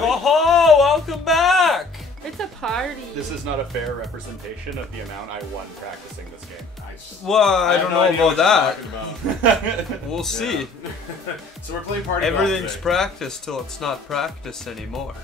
fight. Oh, welcome back! It's a party. This is not a fair representation of the amount I won practicing this game. I, s- Well, I, have don't know idea about that. about. We'll see. Yeah. so we're playing party Everything's today. practice till it's not practice anymore.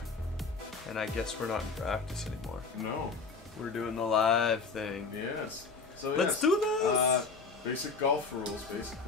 And I guess we're not in practice anymore. No. We're doing the live thing. Yes. So Let's yes, do this! Uh, basic golf rules, basically.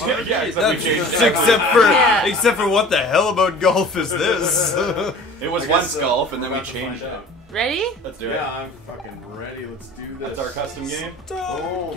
Yeah, yeah, except we changed except for Yeah. except for what the hell about golf is this? It was once guess, uh, golf, and then we're we about to changed it. Ready? Let's do it. Yeah, I'm fucking ready. Let's do this. That's our custom game. Oh.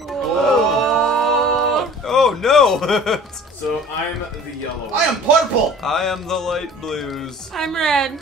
Oh. oh no! So I'm the yellow. I am purple. I am the light blues. I'm red.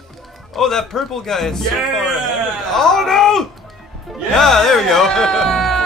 Oh, that purple guy is so far ahead. Oh no! Yeah, there we go.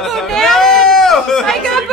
Step I got No! I got You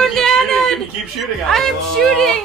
bananas! keep shooting at I am shooting!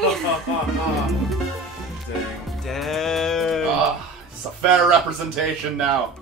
Dang. Damn. Ah, it's a fair representation now.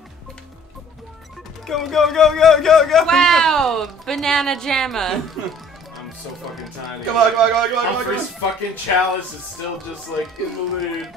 Go, go, go, go, go, go! Wow, banana jamma. I'm so fucking tired. Come on, come on, come on, come on, come on, Humphrey's fucking chalice is still just like in the lead.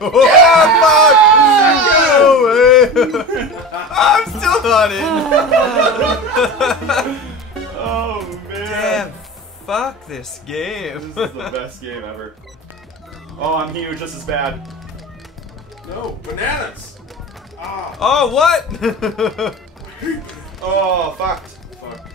Oh, fuck! Get away! I'm still on it. Oh man. Damn, fuck this game. This is the best game ever. Oh, I'm huge. This is bad. No, bananas! Ah, Oh, what? Oh, fucked. fuck.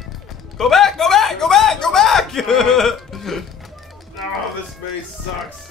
go back, go back, go back, go back! Oh, this base sucks.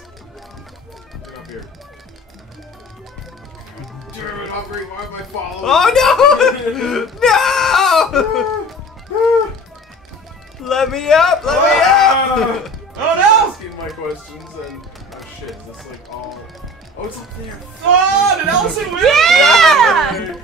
Damn it, Humphrey, why am I following? oh no! No! Let me up, let me ah! up! Oh no! Asking my questions and oh shit, is this like all? Oh, it's up there. Oh, did Allison win? Yeah!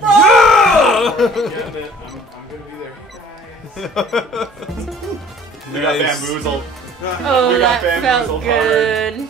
Yeah! Getting it. I'm, I'm gonna be there. Hey guys. We got bamboozled. Oh, We got that felt bamboozled hard. good.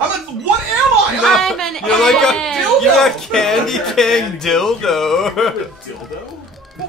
I'm a, what am I? I'm an You're like a egg. you're a candy cane dildo. Dildo?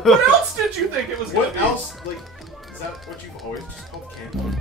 what else did you think it was What gonna be? else? Like, is that what you've always just called candy?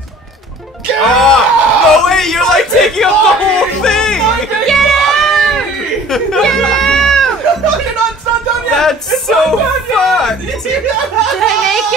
Ah! no way, you're like taking up the whole thing. Get out! Get out! You're not, it's not done yet. That's so fucked. Did I make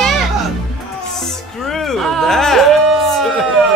it? Screw Oh. that.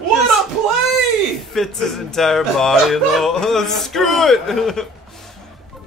What a play! Fits his entire body in the. Screw it.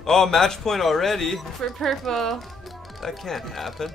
Oh, match point already. For purple. That can't happen.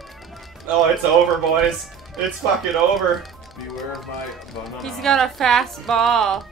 Oh, it's over, boys. It's fucking over. Beware of my banana. He's got a fast ball.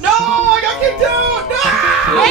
No, I got kicked out.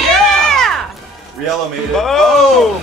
Yeah! Riello made it. Boom!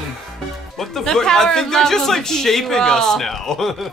What the, The fuck? I think they're just like shaping us now.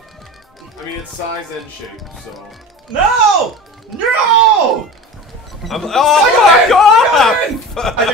I mean, it's size and shape, so. No! No!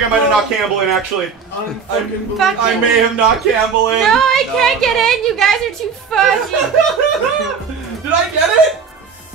Think I might have knocked Campbell in, actually. Unfucking Fuck I may have knocked Campbell in. No, I can't get no. in. You guys are too fuzzy. Did I get it?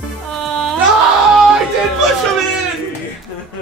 Aww. No! I did push him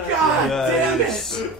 in! God damn Nice. it!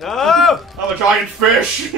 No! I'm a giant fish!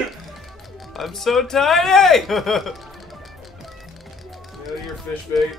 I'm so tiny! Get out your fish bait.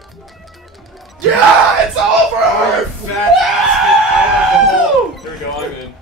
yeah! It's Oh, over! you fat bastard! There we go, I'm in.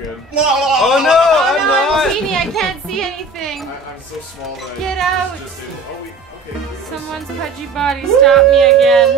Good. oh no, Oh I'm no, I'm teeny. I can't see anything. I, I'm so small that I Get out. just able. Oh wait, okay. here we go. Someone's pudgy body stopped me again.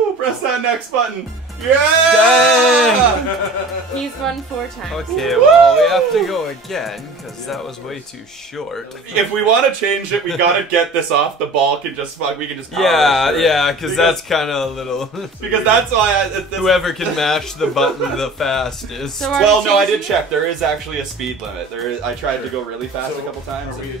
Press that next button. Yeah! He's won four times. Okay, well, we have to go again, because that was way too short. If we want to change it, we gotta get this off the ball. Can just fuck. We can just. power Yeah, it. yeah, because Because- that's kind of a little. Because that's why. I, it- this- Whoever can mash the button the fastest. So Well, no, I did check. There is actually a speed limit. There is. I tried to go really fast So, a couple times. Are we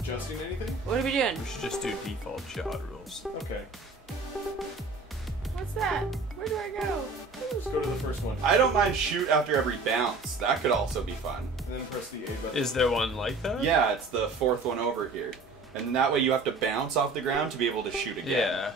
adjusting anything? What are we doing? We should just do default shot rules. Okay. What's that? Where do I go? Let's go to the first one. I don't mind shoot after every bounce. That could also be fun. And then press the A button. Is there one like that? Yeah, it's the fourth one over here. And then that way you have to bounce off the ground to be able to shoot again. Yeah.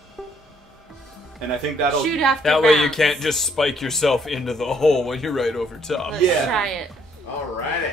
And I think that'll. Shoot after That way you can't just spike yourself into the hole when you're right over top. Let's Yeah. try it. Alrighty.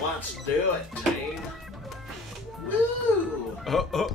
Let's do it, team. Woo! Oh, oh.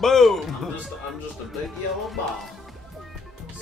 Boom! I'm just, I'm just a big yellow ball.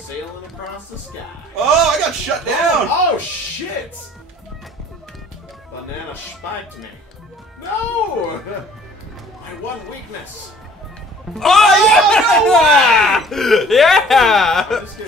Sailing across the sky. Oh, I got shut down. Oh, shit! Banana spiked me. No! My one weakness. Oh yeah! Oh, yeah! I'm just.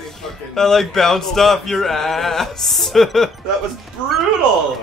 I like bounced off your ass. That was brutal.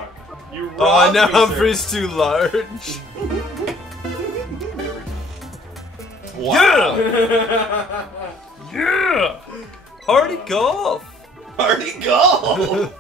You oh, now me. Humphrey's too large. Wow. Yeah! Party golf! Party golf!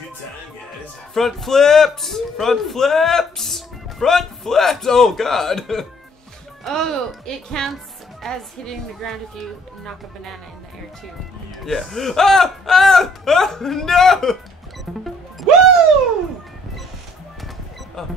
Good time, guys. Front flips! Front flips! Front flips! Oh god! Oh, it counts as hitting the ground if you knock a banana in the air too. yeah. Ah! Ah! ah no! Woo!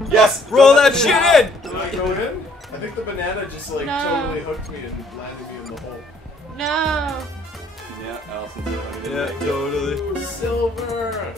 Yes. Roll that shit in! Did I go in? I think the banana just like No. totally hooked me and landed me in the hole. No! Yeah, Allison said Yeah, make it. totally. Ooh, silver!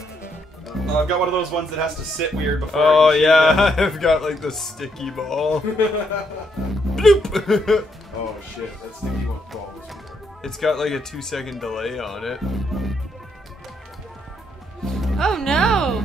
Uh, I've got one of those ones that has to sit weird before. Oh I can yeah, I've got like the sticky ball. Bloop! oh shit, that sticky one ball was weird. it's got like a two second delay on it. Oh no!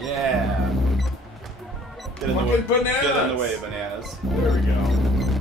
Yeah. Get in the Fucking way. bananas! Get in the way, bananas. There we go.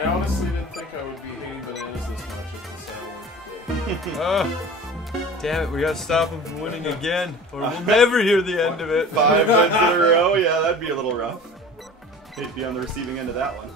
I honestly didn't think I would be hating bananas this much at the sour day. Ah, damn it, we gotta stop him from winning again, or we'll never hear the end of it. Five wins in a row. Yeah, that'd be a little rough. To be on the receiving end of that one.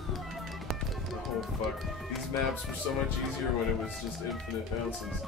Oh fuck. These maps were so much easier when it was just infinite bounces.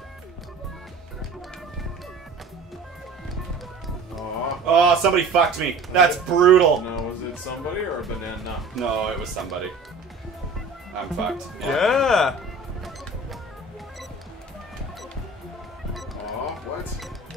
Aw. Oh, somebody fucked me. That's brutal. No, was it somebody or a banana? No, it was somebody. I'm fucked. Yeah. Aw, what?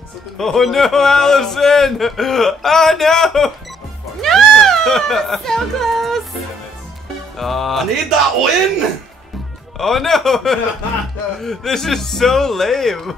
Something Oh no, Allison! Oh no! Oh. No! so close! Damn it. I Ah, need that win. oh no! this is so lame.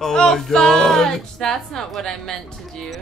Oh, Oh, my god. That's not what I meant to do.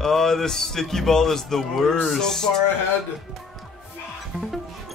Oh, this sticky ball is the Oh, worst. So far ahead.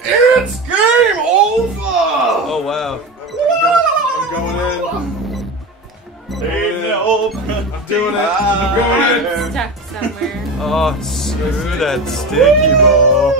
It's game over. Oh wow. I'm going in. Ain't no I'm doing it. I'm going in. Stuck somewhere. Oh, screw that sticky ball.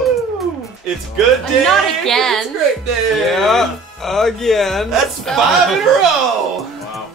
It's good Uh, day. not again. It's great day. Yeah, again. That's five in a row. Wow.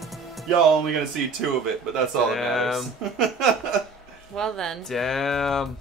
Y'all only gonna see two of it, but that's all Damn. that matters. Well then, Damn.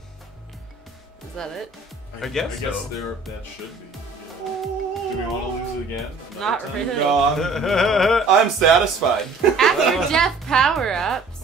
is that it? I guess I guess so. there. That should be. Do we want to lose it again? Another Not time? really. no, I'm, I'm satisfied. After death power-ups.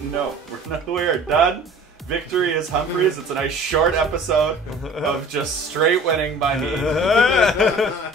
no, we're not. We are done. Victory is Humphreys. It's a nice short episode of just straight winning by me. Well,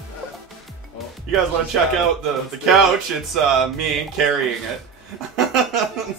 You guys want to check out the, the couch? It's uh, me carrying it.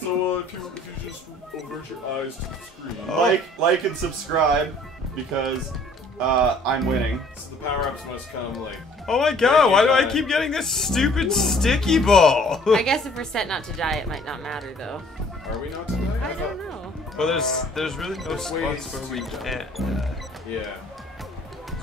so uh, if you if you just avert your eyes to the screen, like, like, and subscribe because uh, I'm winning. so the power ups must come like. oh my god, why do I keep getting this stupid sticky ball? I guess if we're set not to die, it might not matter though. Are we not tonight? I don't know. well, there's there's really no There's spots where we to- can't. Uh, Yeah.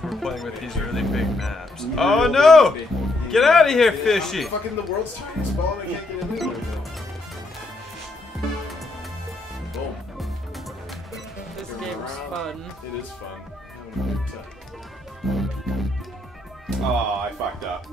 'Cause we're playing with these really big maps. Oh no! Get out of here, fishy! I'm fucking the world's tiniest ball and I can't get into it right now. Boom. This You're game's fun. It is fun. Having a good time. Oh, I fucked up.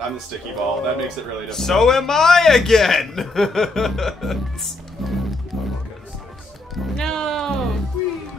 I'm the sticky ball. That makes it really difficult. So am I again! Good sticks. No!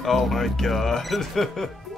oh my god.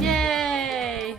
Yay!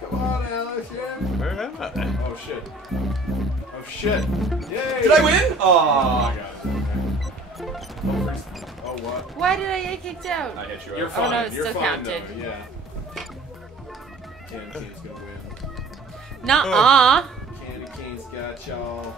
Come on, Allison. Where am I? Oh shit. Oh shit. Yay! Did I win? Oh Oh, my god. Okay. Oh, first- oh what? Why did I get kicked out? I hit you. You're out. Oh, no, fine. it's You're still fine counted. though. Yeah. Candy Cane's gonna win. Nuh-uh. Oh. Candy Cane's got y'all.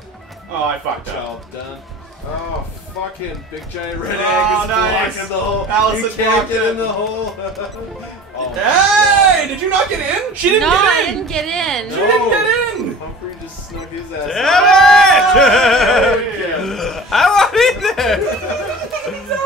Oh, I fucked up. Y'all done. Oh, fucking big giant red egg Oh, is nice. blocking the hole. Allison you can't get it. in the hole. oh, Hey! Did you not get in? She didn't No, I get in. didn't get in. She didn't get in. Humphrey just snuck his ass. Damn it! Yeah. I want in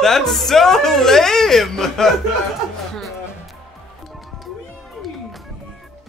That's so lame.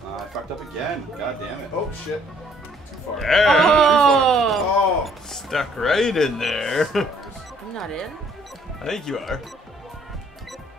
Uh, I fucked up again. God damn it. oh shit. Too far. Yeah. Oh, Oh. Stuck right in there. I'm not in. I think you are.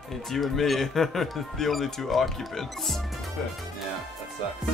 It's you and me, the only two occupants. Yeah, that sucks.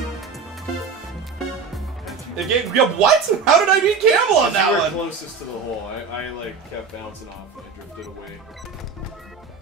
It gave, yeah, what? How did I beat Campbell on You that were one? closest to the hole. I, I like kept bouncing off and I drifted away.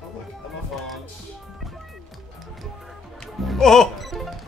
Oh look, I'm a font. Oh!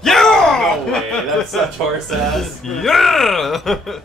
No way, that's such horse ass. Yeah!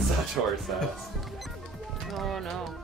Such horse ass. Oh no.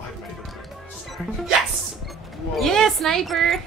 I made it. Yes! Whoa. Yeah, sniper.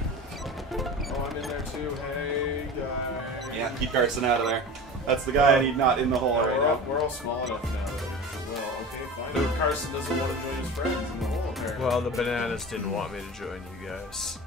Oh, I'm in there too. Hey, guys. Yeah, keep Carson out of there. That's the guy I need not in the hole right we're, all, now. we're all small enough now that well, okay, fine. No, Carson doesn't want to join his friends in the hole, apparently. well, the bananas didn't want me to join you guys.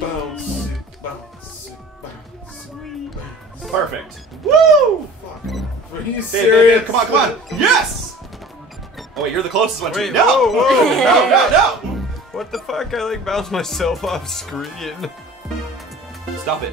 Bounce it, bounce it, bounce it, bounce Perfect. Woo! Fuck. Are you Dave, Dave, serious? Dave, come on, come on. Yes! Oh wait, you're the closest one to Wait, me. No! whoa, whoa. No, no, no! What the fuck? I like bounced myself off screen. Stop it.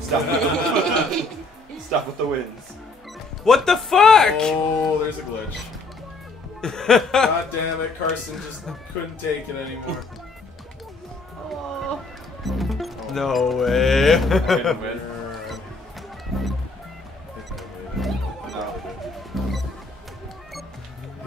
Stop it. Stop with the wins. What the fuck? Oh, there's a glitch. God damn it, Carson just couldn't take it anymore. Oh. No way. I didn't win. No.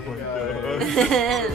Hey guys.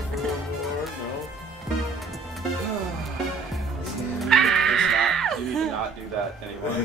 One more, Please not. You need to not do that anymore.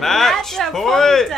Match Matcha point.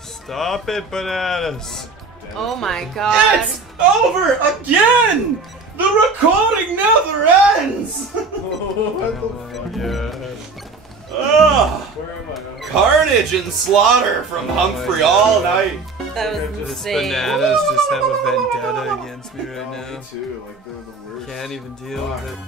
Stop it, bananas. Oh my god. It's over again! The recording never ends! what the fuck? Yeah. Ugh. Where am I? Oh, Carnage and slaughter from Oh Humphrey my all night. That was This This insane. bananas just have a vendetta against me right Oh, now. me too. Like they're the worst. Can't even deal with it.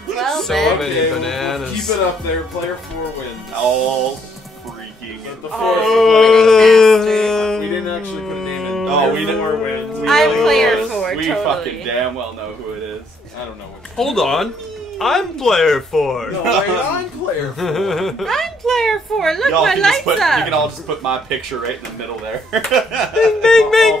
Well So then. many Okay, we'll- bananas. Keep it up there. Player four wins. All freaking. But the Oh. fourth Bastard. We didn't actually put a name in. Oh, we Player didn't. four wins. We I'm player who it is. four, We totally. fucking damn well know who it is. I don't know what. Hold on. I'm player four. No, wait, I'm player four. I'm player four. Look, Y'all my can just lights put. up. You can all just put my picture right in the middle there. Bing, I'll- bing, I'll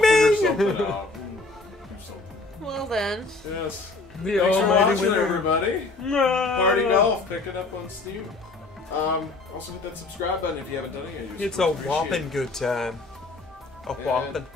bing, bing. out. Well then. Yes. The Thanks for almighty watching, winner. everybody. Party Golf, pick it up on Steam. Um, also hit that subscribe button if you haven't done it yet. You're It's a supposed whopping it. good time. A And- whopping.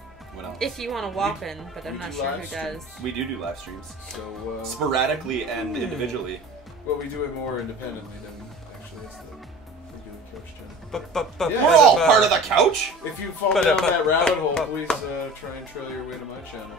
What else? If you want a whopping, but I'm not do sure live who streams. does. We do do live streams So, uh, sporadically and individually. but we do it more independently than actually it's the we do the coach channel. But, but, but, Yeah. We're all part of the couch. If you fall down that rabbit hole, please uh, try and trail your way to my channel.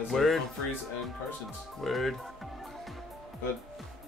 As Word. Humphreys and Carson's. Word. But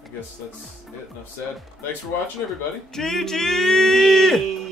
I guess that's it. Enough said. Thanks for watching, everybody. GG!